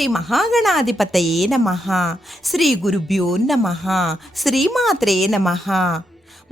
శ్రీ మహాగణాధిపతయే నమ. శ్రీ గురుభ్యో నమ. శ్రీమాత్రే నమ.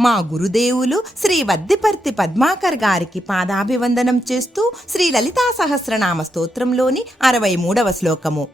మా గురుదేవులు శ్రీ వద్దిపర్తి పద్మాకర్ గారికి పాదాభివందనం చేస్తూ శ్రీ లలితా సహస్రనామ స్తోత్రంలోని అరవై మూడవ శ్లోకము.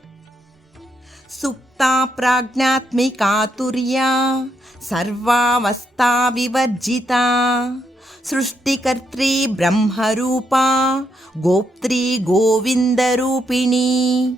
సుప్తా ప్రాజ్ఞాత్మికాతుర్యా సర్వావస్థా వివర్జిత సృష్టికర్త్రీ బ్రహ్మరూపా గోప్త్రీ గోవిందరూపిణీ.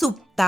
సుప్త.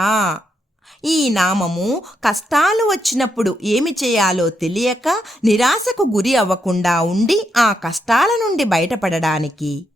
ఈ నామము కష్టాలు వచ్చినప్పుడు ఏమి చేయాలో తెలియక నిరాశకు గురి అవ్వకుండా ఉండి ఆ కష్టాల నుండి బయటపడడానికి.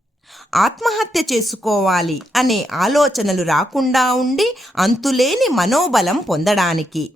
ఆత్మహత్య చేసుకోవాలి అనే ఆలోచనలు రాకుండా ఉండి అంతులేని మనోబలం పొందడానికి.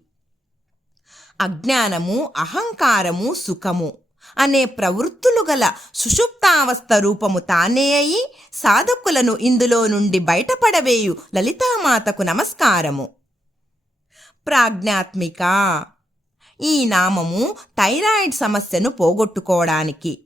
అజ్ఞానము అహంకారము సుఖము అనే ప్రవృత్తులు గల సుషుప్తావస్థ రూపము తానే అయి సాధకులను ఇందులో నుండి బయటపడవేయు లలితామాతకు నమస్కారము. ప్రాజ్ఞాత్మిక ఈ నామము థైరాయిడ్ సమస్యను పోగొట్టుకోవడానికి.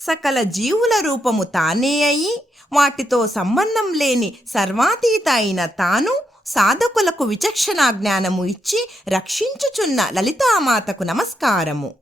సకల జీవుల రూపము తానే అయి వాటితో సంబంధం లేని సర్వాతీత అయిన తాను సాధకులకు విచక్షణా జ్ఞానము ఇచ్చి రక్షించుచున్న లలితామాతకు నమస్కారము.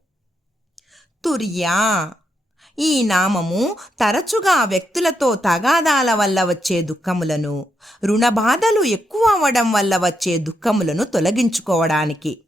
తుర్యా ఈ నామము తరచుగా వ్యక్తులతో తగాదాల వల్ల వచ్చే దుఃఖములను రుణబాధలు ఎక్కువ అవ్వడం వల్ల వచ్చే దుఃఖములను తొలగించుకోవడానికి.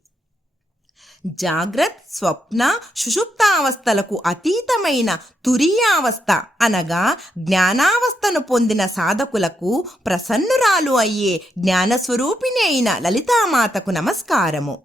జాగ్రత్ స్వప్న సుషుప్తావస్థలకు అతీతమైన తురియావస్థ అనగా జ్ఞానావస్థను పొందిన సాధకులకు ప్రసన్నురాలు అయ్యే జ్ఞానస్వరూపిణి అయిన లలితామాతకు నమస్కారము.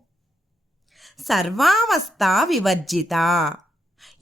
సర్వావస్థ వివర్జిత.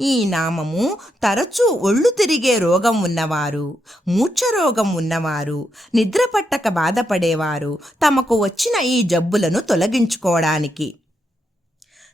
ఈ నామము తరచూ ఒళ్ళు తిరిగే రోగం ఉన్నవారు మూర్ఛ రోగం ఉన్నవారు నిద్రపట్టక బాధపడేవారు తమకు వచ్చిన ఈ జబ్బులను తొలగించుకోవడానికి.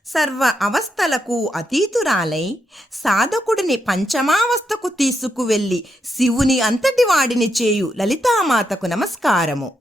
సర్వ అవస్థలకు అతీతురాలై సాధకుడిని పంచమావస్థకు తీసుకువెళ్ళి శివుని అంతటి వాడిని చేయు లలితామాతకు నమస్కారము.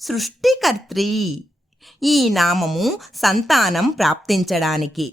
సృష్టికర్త్రి ఈ నామము సంతానం ప్రాప్తించడానికి.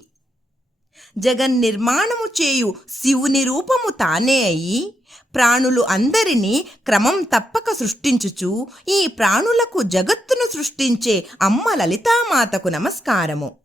జగన్ నిర్మాణము చేయు శివుని రూపము తానే అయి ప్రాణులు అందరినీ క్రమం తప్పక సృష్టించుచు ఈ ప్రాణులకు జగత్తును సృష్టించే అమ్మ లలితామాతకు నమస్కారము.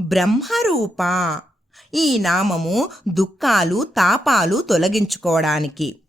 బ్రహ్మరూప ఈ నామము దుఃఖాలు తాపాలు తొలగించుకోవడానికి.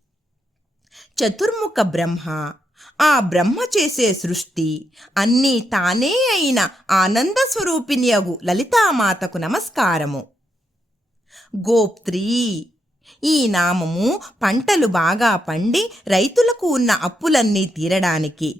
చతుర్ముఖ బ్రహ్మ ఆ బ్రహ్మ చేసే సృష్టి అన్నీ తానే అయిన ఆనంద స్వరూపిణియగు లలితామాతకు నమస్కారము. గోప్త్రీ ఈ నామము పంటలు బాగా పండి రైతులకు ఉన్న అప్పులన్నీ తీరడానికి.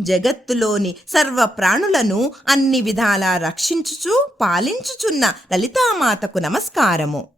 జగత్తులోని సర్వ ప్రాణులను అన్ని విధాలా రక్షించుచు పాలించుచున్న లలితామాతకు నమస్కారము.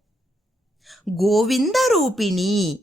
గోవింద రూపిణి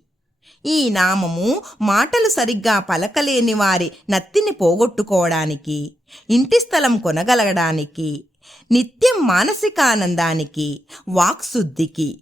ఈ నామము మాటలు సరిగ్గా పలకలేని వారి నత్తిని పోగొట్టుకోవడానికి ఇంటి స్థలం కొనగలగడానికి నిత్యం మానసికానందానికి వాక్శుద్ధికి.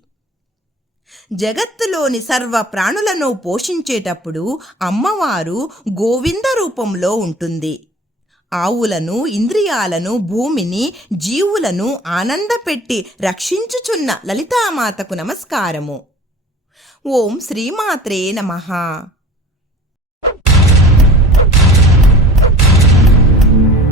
జగత్తులోని సర్వ ప్రాణులను పోషించేటప్పుడు అమ్మవారు గోవింద రూపంలో ఉంటుంది. ఆవులను ఇంద్రియాలను భూమిని జీవులను ఆనందపెట్టి రక్షించుచున్న లలితామాతకు నమస్కారము. ఓం శ్రీమాత్రే నమః.